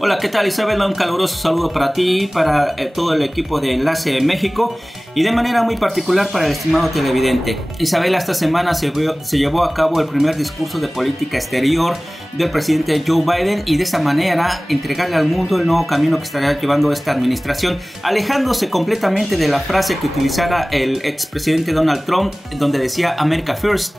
Hola, ¿qué tal Isabel? Un caluroso saludo para ti, para eh, todo el equipo de Enlace México y de manera muy particular para el estimado televidente. Isabel, esta semana se, se, llevó a cabo el primer discurso de política exterior del presidente Joe Biden y de esa manera entregarle al mundo el nuevo camino que estará llevando esta administración, alejándose completamente de la frase que utilizara el expresidente Donald Trump, donde decía America First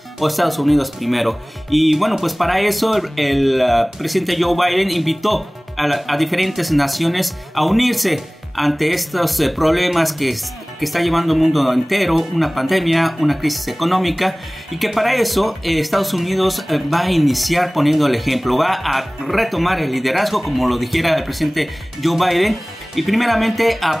o Estados Unidos primero. Y bueno, pues para eso el, el uh, presidente Joe Biden invitó a, diferentes naciones a unirse ante estos eh, problemas que, que, está llevando el mundo entero, una pandemia, una crisis económica, y que para eso eh, Estados Unidos eh, va a iniciar poniendo el ejemplo, va a retomar el liderazgo, como lo dijera el presidente Joe Biden, y primeramente a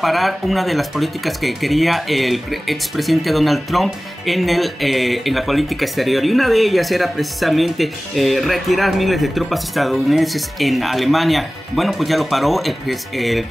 parar una de las políticas que quería el expresidente Donald Trump en, el, eh, en la política exterior. Y una de ellas era precisamente eh, retirar miles de tropas estadounidenses en Alemania. Bueno, pues ya lo paró el,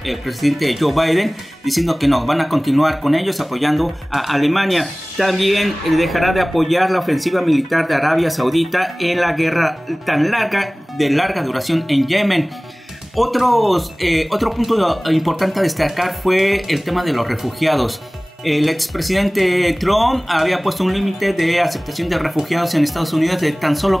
el, presidente Joe Biden diciendo que no, van a continuar con ellos apoyando a Alemania. También dejará de apoyar la ofensiva militar de Arabia Saudita en la guerra tan larga, de larga duración en Yemen. Otros, eh, otro punto importante a destacar fue el tema de los refugiados. El expresidente Trump había puesto un límite de aceptación de refugiados en Estados Unidos de tan solo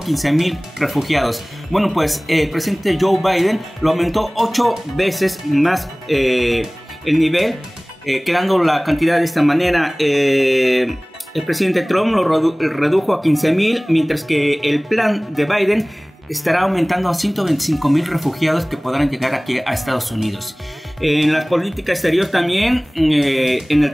15 mil refugiados. Bueno, pues el presidente Joe Biden lo aumentó 8 veces más eh, el nivel, eh, quedando la cantidad de esta manera. el presidente Trump lo redujo a 15 mil, mientras que el plan de Biden estará aumentando a 125 mil refugiados que podrán llegar aquí a Estados Unidos. En la política exterior también, eh, en el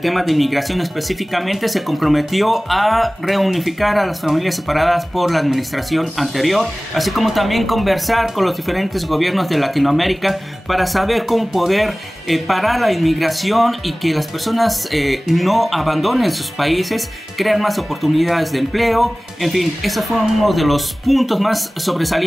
tema de inmigración específicamente, se comprometió a reunificar a las familias separadas por la administración anterior, así como también conversar con los diferentes gobiernos de Latinoamérica para saber cómo poder eh, parar la inmigración y que las personas eh, no abandonen sus países, crean más oportunidades de empleo, en fin, esos fueron uno de los puntos más sobresalientes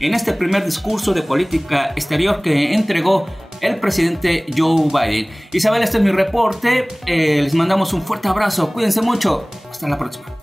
en este primer discurso de política exterior que entregó el presidente Joe Biden. Isabel, este es mi reporte. Eh, les mandamos un fuerte abrazo. Cuídense mucho. Hasta la próxima.